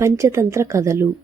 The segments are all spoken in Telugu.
పంచతంత్ర కథలు.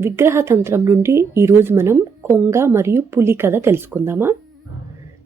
విగ్రహతంత్రం నుండి ఈరోజు మనం కొంగ మరియు పులి కథ తెలుసుకుందామా?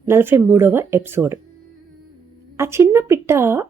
నలభై మూడవ ఎపిసోడ్. ఆ చిన్న పిట్ట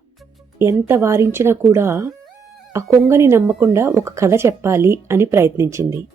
ఎంత వారించినా కూడా ఆ కొంగని నమ్మకుండా ఒక కథ చెప్పాలి అని ప్రయత్నించింది.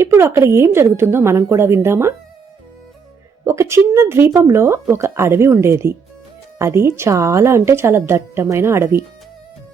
ఇప్పుడు అక్కడ ఏం జరుగుతుందో మనం కూడా విందామా? ఒక చిన్న ద్వీపంలో ఒక అడవి ఉండేది. అది చాలా అంటే చాలా దట్టమైన అడవి.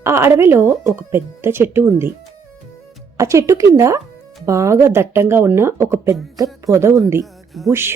ఆ అడవిలో ఒక పెద్ద చెట్టు ఉంది. ఆ చెట్టు కింద బాగా దట్టంగా ఉన్న ఒక పెద్ద పొద ఉంది. బుష్!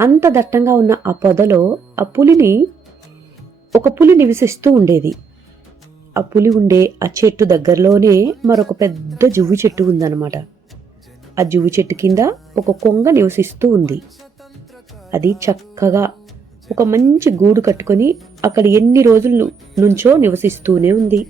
అంత దట్టంగా ఉన్న ఆ పొదలో ఆ పులిని ఒక పులి నివసిస్తూ ఉండేది. ఆ పులి ఉండే ఆ చెట్టు దగ్గరలోనే మరొక పెద్ద జువ్వి చెట్టు ఉందన్నమాట. ఆ జువ్వి చెట్టు కింద ఒక కొంగ నివసిస్తూ ఉంది. అది చక్కగా ఒక మంచి గూడు కట్టుకొని అక్కడ ఎన్ని రోజులు నుంచో నివసిస్తూనే ఉంది.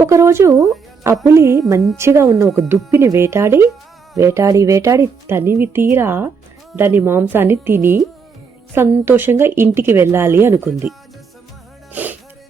ఒకరోజు ఆ పులి మంచిగా ఉన్న ఒక దుప్పిని వేటాడి వేటాడి వేటాడి తనివి తీరా దాని మాంసాన్ని తిని సంతోషంగా ఇంటికి వెళ్ళాలి అనుకుంది.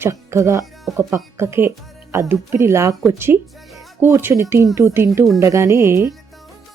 చక్కగా ఒక పక్కకే ఆ దుప్పిని లాక్కొచ్చి కూర్చొని తింటూ తింటూ ఉండగానే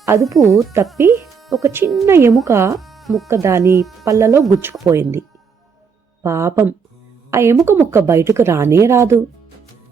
అదుపు తప్పి ఒక చిన్న ఎముక ముక్క దాని పళ్ళలో గుచ్చుకుపోయింది. పాపం ఆ ఎముక ముక్క బయటకు రానే రాదు.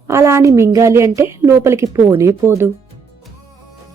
అలా అని మింగాలి అంటే లోపలికి పోనే పోదు.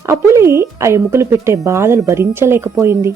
ఆ పులి ఆ ఎముకలు పెట్టే బాధలు భరించలేకపోయింది.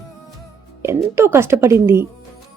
ఎంతో కష్టపడింది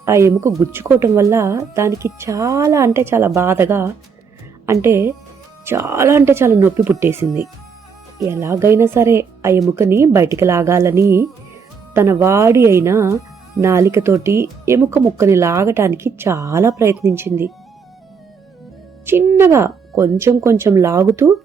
ఆ ఎముక గుచ్చుకోవటం వల్ల దానికి చాలా అంటే చాలా బాధగా అంటే చాలా అంటే చాలా నొప్పి పుట్టేసింది. ఎలాగైనా సరే ఆ ఎముకని బయటికి లాగాలని తన వాడి అయిన నాలికతోటి ఎముక ముక్కని లాగటానికి చాలా ప్రయత్నించింది. చిన్నగా కొంచెం కొంచెం లాగుతూ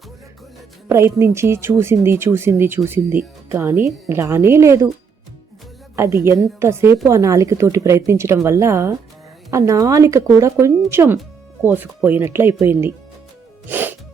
ప్రయత్నించి చూసింది చూసింది చూసింది. కానీ రానే లేదు. అది ఎంతసేపు ఆ నాలికతోటి ప్రయత్నించడం వల్ల ఆ నాలిక కూడా కొంచెం కోసుకుపోయినట్లు అయిపోయింది.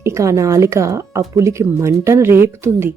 ఇక ఆ నాలిక ఆ పులికి మంటను రేపుతుంది.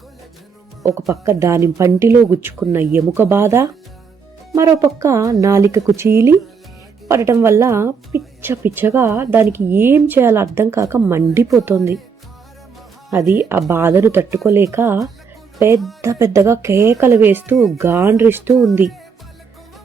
ఒక పక్క దాని పంటిలో గుచ్చుకున్న ఎముక బాధ మరో పక్క నాలికకు చీలి పడటం వల్ల పిచ్చ పిచ్చగా దానికి ఏం చేయాలో అర్థం కాక మండిపోతోంది. అది ఆ బాధను తట్టుకోలేక పెద్ద పెద్దగా కేకలు వేస్తూ గాండ్రిస్తూ ఉంది.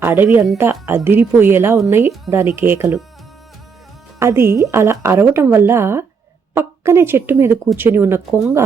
అడవి అంతా అదిరిపోయేలా ఉన్నాయి దాని కేకలు. అది అలా అరవటం వల్ల పక్కనే చెట్టు మీద కూర్చొని ఉన్న కొంగ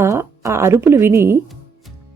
ఆ అరుపులు విని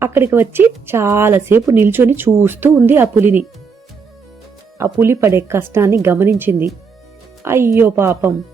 అక్కడికి వచ్చి చాలాసేపు నిల్చొని చూస్తూ ఉంది ఆ పులిని. ఆ పులి పడే కష్టాన్ని గమనించింది. అయ్యో పాపం.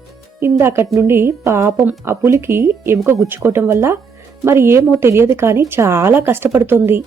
ఇందాకటి నుండి పాపం ఆ పులికి ఎముక గుచ్చుకోవటం వల్ల మరి ఏమో తెలియదు కానీ చాలా కష్టపడుతుంది.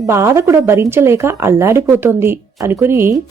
బాధ కూడా భరించలేక అల్లాడిపోతోంది అనుకుని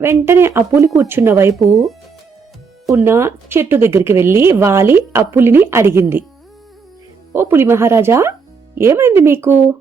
వెంటనే ఆ పులి కూర్చున్న వైపు ఉన్న చెట్టు దగ్గరికి వెళ్ళి వాలి ఆ పులిని అడిగింది. ఓ పులి మహారాజా ఏమైంది మీకు?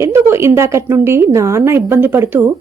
ఎందుకు ఇందాకటి నుండి నాన్న ఇబ్బంది పడుతూ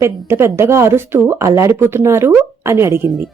పెద్ద పెద్దగా అరుస్తూ అల్లాడిపోతున్నారు అని అడిగింది.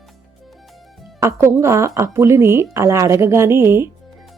ఆ కొంగ ఆ పులిని అలా అడగగానే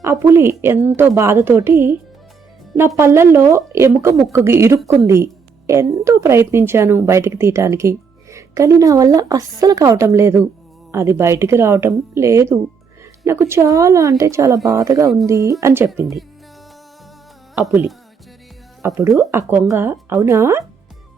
ఆ పులి ఎంతో బాధతోటి నా పళ్ళల్లో ఎముక ముక్కకి ఇరుక్కుంది. ఎంతో ప్రయత్నించాను బయటకు తీయటానికి కానీ నా వల్ల అస్సలు కావటం లేదు. అది బయటికి రావటం లేదు. నాకు చాలా అంటే చాలా బాధగా ఉంది అని చెప్పింది ఆ పులి. అప్పుడు ఆ కొంగ అవునా?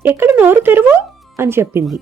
ఎక్కడ నోరు తెరువు? అని చెప్పింది.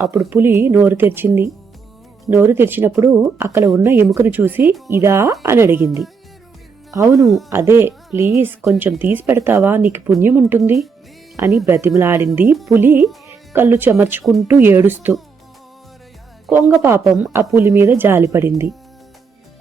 అప్పుడు పులి నోరు తెరిచింది. నోరు తెరిచినప్పుడు అక్కడ ఉన్న ఎముకను చూసి ఇదా? అని అడిగింది. అవును అదే. ప్లీజ్ కొంచెం తీసి పెడతావా? నీకు పుణ్యం ఉంటుంది. అని బ్రతిమలాడింది పులి కళ్ళు చెమర్చుకుంటూ ఏడుస్తూ. కొంగ పాపం ఆ పులి మీద జాలిపడింది.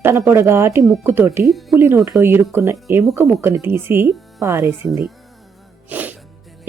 తన పొడగాటి ముక్కుతోటి పులి నోట్లో ఇరుక్కున్న ఎముక ముక్కని తీసి పారేసింది.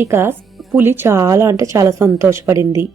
ఇక పులి చాలా అంటే చాలా సంతోషపడింది.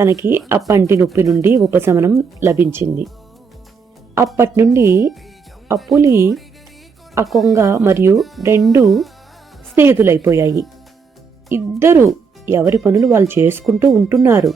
తనకి ఆ పంటి నొప్పి నుండి ఉపశమనం లభించింది. అప్పటి నుండి ఆ పులి ఆ కొంగ మరియు రెండు స్నేహితులైపోయాయి. ఇద్దరు ఎవరి పనులు వాళ్ళు చేసుకుంటూ ఉంటున్నారు.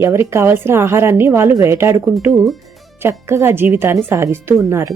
ఎవరికి కావలసిన ఆహారాన్ని వాళ్ళు వేటాడుకుంటూ చక్కగా జీవితాన్ని సాగిస్తూ ఉన్నారు.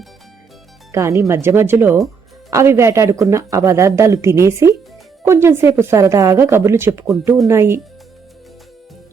కానీ మధ్య మధ్యలో అవి వేటాడుకున్న ఆ పదార్థాలు తినేసి కొంచెంసేపు సరదాగా కబుర్లు చెప్పుకుంటూ ఉన్నాయి.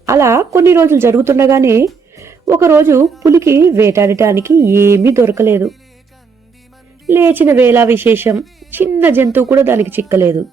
అలా కొన్ని రోజులు జరుగుతుండగానే ఒకరోజు పులికి వేటాడటానికి ఏమీ దొరకలేదు. లేచిన వేళ విశేషం చిన్న జంతువు కూడా దానికి చిక్కలేదు.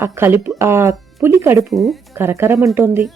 ఆ కలుపు ఆ పులి కడుపు కరకరమంటోంది.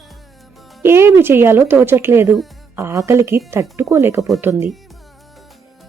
ఏమి చెయ్యాలో తోచట్లేదు. ఆకలికి తట్టుకోలేకపోతుంది.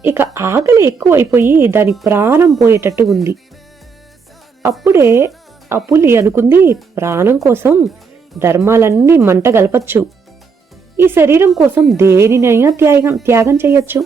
ఇక ఆకలి ఎక్కువైపోయి దాని ప్రాణం పోయేటట్టు ఉంది. అప్పుడే ఆ పులి అనుకుంది ప్రాణం కోసం ధర్మాలన్నీ మంట గలపచ్చు. ఈ శరీరం కోసం దేనినైనా త్యాగం త్యాగం చేయొచ్చు.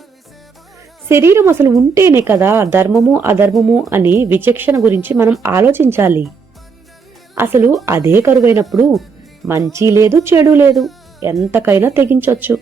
శరీరం అసలు ఉంటేనే కదా ధర్మము అధర్మము అని విచక్షణ గురించి మనం ఆలోచించాలి. అసలు అదే కరువైనప్పుడు మంచి లేదు చెడు లేదు ఎంతకైనా తెగించొచ్చు.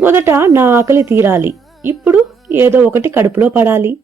మొదట నా ఆకలి తీరాలి. ఇప్పుడు ఏదో ఒకటి కడుపులో పడాలి.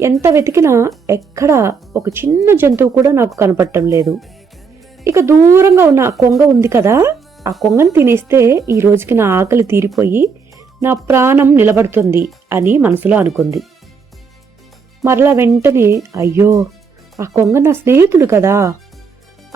ఎంత వెతికినా ఎక్కడ ఒక చిన్న జంతువు కూడా నాకు కనపడటం లేదు. ఇక దూరంగా ఉన్న ఆ కొంగ ఉంది కదా ఆ కొంగను తినేస్తే ఈ రోజుకి నా ఆకలి తీరిపోయి నా ప్రాణం నిలబడుతుంది అని మనసులో అనుకుంది. మరలా వెంటనే అయ్యో ఆ కొంగ నా స్నేహితుడు కదా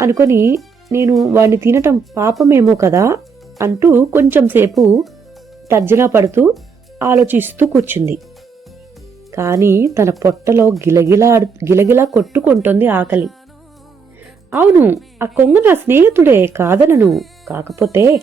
అనుకొని నేను వాడిని తినటం పాపమేమో కదా అంటూ కొంచెం సేపు తర్జనా పడుతూ ఆలోచిస్తూ కూర్చుంది. కానీ తన పొట్టలో గిలగిలా గిలగిలా కొట్టుకుంటుంది ఆకలి. అవును ఆ కొంగ నా స్నేహితుడే కాదనను. కాకపోతే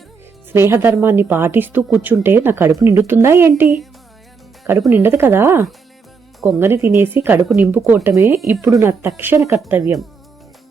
స్నేహధర్మాన్ని పాటిస్తూ కూర్చుంటే నా కడుపు నిండుతుందా ఏంటి? కడుపు నిండదు కదా? కొంగని తినేసి కడుపు నింపుకోవటమే ఇప్పుడు నా తక్షణ కర్తవ్యం.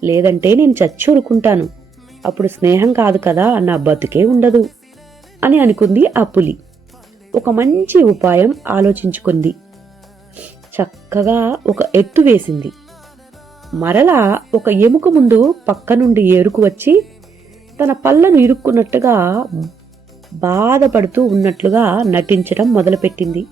లేదంటే నేను చచ్చూరుకుంటాను అప్పుడు స్నేహం కాదు కదా నా బతుకే ఉండదు అని అనుకుంది ఆ పులి. ఒక మంచి ఉపాయం ఆలోచించుకుంది. చక్కగా ఒక ఎత్తు వేసింది. మరలా ఒక ఎముక ముందు పక్క నుండి ఏరుకు వచ్చి తన పళ్ళను ఇరుక్కున్నట్టుగా బాధపడుతూ ఉన్నట్లుగా నటించడం మొదలుపెట్టింది.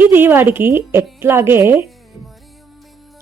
ఇది వాడికి ఎట్లాగే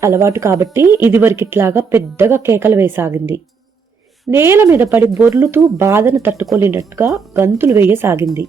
అలవాటు కాబట్టి ఇదివరకిట్లాగా పెద్దగా కేకలు వేసాగింది నేల మీద పడి బొర్లుతూ బాధను తట్టుకోలేనట్టుగా గంతులు వేయసాగింది.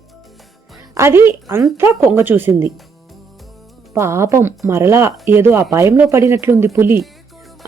అది అంతా కొంగ చూసింది. పాపం మరలా ఏదో అపాయంలో పడినట్లుంది పులి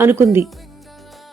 అనుకుంది.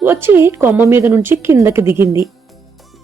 వచ్చి కొమ్మ మీద నుంచి కిందకి దిగింది.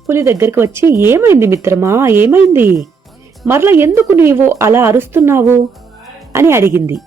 పులి దగ్గరికి వచ్చి ఏమైంది మిత్రమా? ఏమైంది? మరలా ఎందుకు నీవు అలా అరుస్తున్నావు? అని అడిగింది.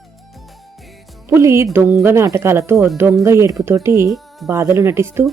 పులి దొంగ నాటకాలతో దొంగ ఏడుపుతోటి బాధలు నటిస్తూ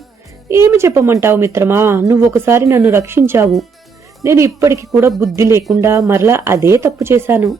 ఏమి చెప్పమంటావు మిత్రమా? నువ్వు ఒకసారి నన్ను రక్షించావు. నేను ఇప్పటికి కూడా బుద్ధి లేకుండా మరలా అదే తప్పు చేశాను.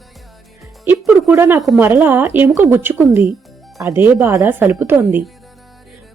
ఇప్పుడు కూడా నాకు మరలా ఎముక గుచ్చుకుంది. అదే బాధ సలుపుతోంది.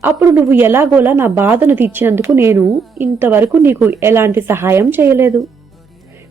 అప్పుడు నువ్వు ఎలాగోలా నా బాధను తీర్చినందుకు నేను ఇంతవరకు నీకు ఎలాంటి సహాయం చేయలేదు.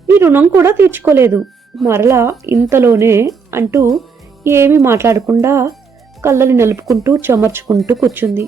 నీ రుణం కూడా తీర్చుకోలేదు. మరలా ఇంతలోనే అంటూ ఏమీ మాట్లాడకుండా కళ్ళని నలుపుకుంటూ చెమర్చుకుంటూ కూర్చుంది.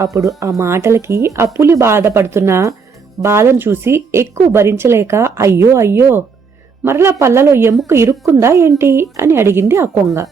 అప్పుడు ఆ మాటలకి అప్పులి బాధపడుతున్న బాధను చూసి ఎక్కువ భరించలేక అయ్యో అయ్యో మరలా పల్లలో ఎముక ఇరుక్కుందా ఏంటి అని అడిగింది ఆ కొంగ.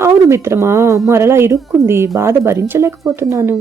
అవును మిత్రమా మరలా ఇరుక్కుంది బాధ భరించలేకపోతున్నాను.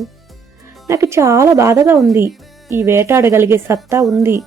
నాకు చాలా బాధగా ఉంది ఈ వేటాడగలిగే సత్తా ఉంది.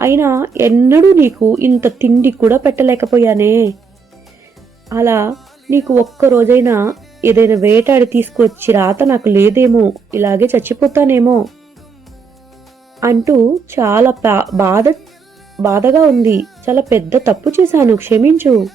అయినా ఎన్నడూ నీకు ఇంత తిండి కూడా పెట్టలేకపోయానే. అలా నీకు ఒక్క రోజైనా ఏదైనా వేటాడి తీసుకొచ్చి రాత నాకు లేదేమో ఇలాగే చచ్చిపోతానేమో అంటూ చాలా పా- బాధ బాధగా ఉంది. చాలా పెద్ద తప్పు చేశాను. క్షమించు.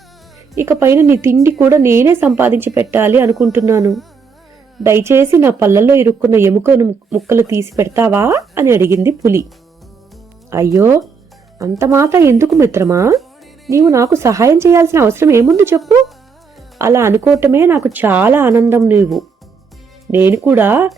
ఇక పైన నీ తిండి కూడా నేనే సంపాదించి పెట్టాలి అనుకుంటున్నాను. దయచేసి నా పళ్ళల్లో ఇరుక్కున్న ఎముకను ముక్కలు తీసి పెడతావా? అని అడిగింది పులి. అయ్యో అంత మాట ఎందుకు మిత్రమా? నీవు నాకు సహాయం చేయాల్సిన అవసరం ఏముంది చెప్పు. అలా అనుకోవటమే నాకు చాలా ఆనందం నీవు. నేను కూడా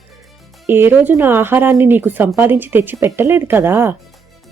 ఏ రోజు నా ఆహారాన్ని నీకు సంపాదించి తెచ్చి పెట్టలేదు కదా?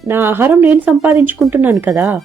నా ఆహారం నేను సంపాదించుకుంటున్నాను కదా.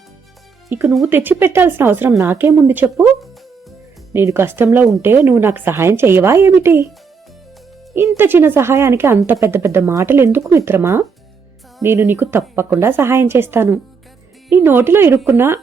ఇక నువ్వు తెచ్చి పెట్టాల్సిన అవసరం నాకేముంది చెప్పు? నేను కష్టంలో ఉంటే నువ్వు నాకు సహాయం చేయవా ఏమిటి? ఇంత చిన్న సహాయానికి అంత పెద్ద పెద్ద మాటలు ఎందుకు మిత్రమా? నేను నీకు తప్పకుండా సహాయం చేస్తాను. నీ నోటిలో ఇరుక్కున్న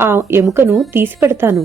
ఆ ఎముకను తీసి పెడతాను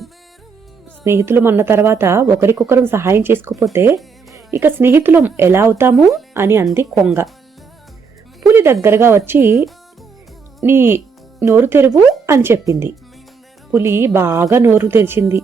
స్నేహితులం అన్న తర్వాత ఒకరికొకరం సహాయం చేసుకోపోతే ఇక స్నేహితులం ఎలా అవుతాము? అని అంది కొంగ. పులి దగ్గరగా వచ్చి నీ నోరు తెరువు అని చెప్పింది. పులి బాగా నోరు తెరిచింది.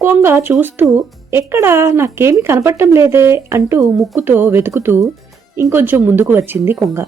కొంగ చూస్తూ ఎక్కడా నాకేమీ కనపడటం లేదే అంటూ ముక్కుతో వెతుకుతూ ఇంకొంచెం ముందుకు వచ్చింది కొంగ.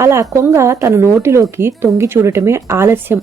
అలా కొంగ తన నోటిలోకి తొంగి చూడటమే ఆలస్యం.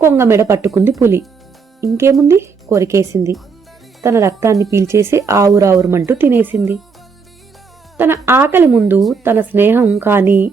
కొంగ మెడ పట్టుకుంది పులి. ఇంకేముంది? కొరికేసింది. తన రక్తాన్ని పీల్చేసి ఆవురావురమంటూ తినేసింది. తన ఆకలి ముందు తన స్నేహం కానీ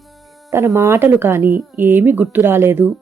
తన మాటలు కానీ ఏమీ గుర్తు రాలేదు.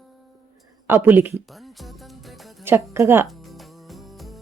ఆ పులికి చక్కగా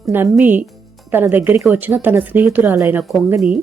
నమ్మి తన దగ్గరికి వచ్చిన తన స్నేహితురాలైన కొంగని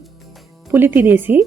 పులి తినేసి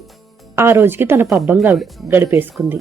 ఆ రోజుకి తన పబ్బం గడిపేసుకుంది.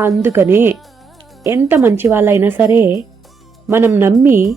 అందుకనే ఎంత మంచి వాళ్ళైనా సరే మనం నమ్మి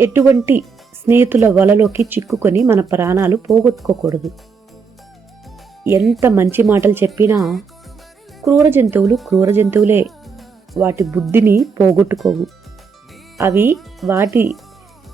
ఎటువంటి స్నేహితుల వలలోకి చిక్కుకొని మన ప్రాణాలు పోగొట్టుకోకూడదు. ఎంత మంచి మాటలు చెప్పినా క్రూర జంతువులు క్రూర జంతువులే. వాటి బుద్ధిని పోగొట్టుకోవు. అవి వాటి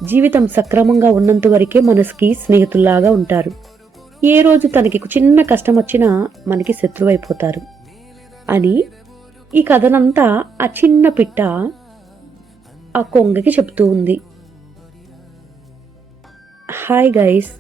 జీవితం సక్రమంగా ఉన్నంత వరకే మనసుకి స్నేహితుల్లాగా ఉంటారు. ఏ రోజు తనకి చిన్న కష్టం వచ్చినా మనకి శత్రువైపోతారు. అని ఈ కథనంతా ఆ చిన్న పిట్ట ఆ కొంగకి చెప్తూ ఉంది. హాయ్ గైస్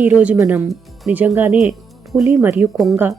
ఈరోజు మనం నిజంగానే పులి మరియు కొంగ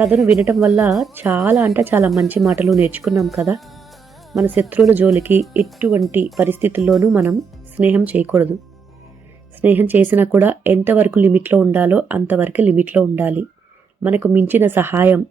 కథను వినటం వల్ల చాలా అంటే చాలా మంచి మాటలు నేర్చుకున్నాం కదా. మన శత్రువుల జోలికి ఎటువంటి పరిస్థితుల్లోనూ మనం స్నేహం చేయకూడదు. స్నేహం చేసినా కూడా ఎంతవరకు లిమిట్లో ఉండాలో అంతవరకు లిమిట్లో ఉండాలి. మనకు మించిన సహాయం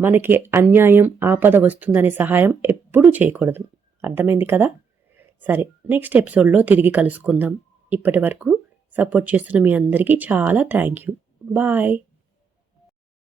మనకి అన్యాయం ఆపద వస్తుందనే సహాయం ఎప్పుడూ చేయకూడదు. అర్థమైంది కదా? సరే నెక్స్ట్ ఎపిసోడ్లో తిరిగి కలుసుకుందాం. ఇప్పటి వరకు సపోర్ట్ చేస్తున్న మీ అందరికీ చాలా థ్యాంక్ యూ. బాయ్.